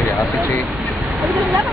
curiosity. But he'll never.